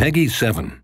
PEGI 7.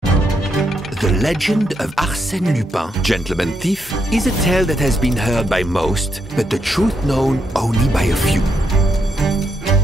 The Legend of Arsène Lupin, Gentleman Thief, is a tale that has been heard by most, but the truth known only by a few.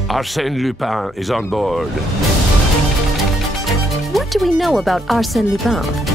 Arsène Lupin is on board. What do we know about Arsène Lupin?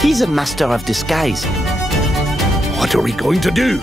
He's a master of disguise. What are we going to do?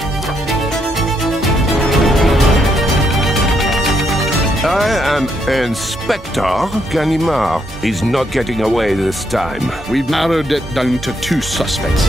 I am Inspector Ganimard. He's not getting away this time. We've narrowed it down to two suspects.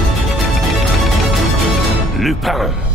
Lupin.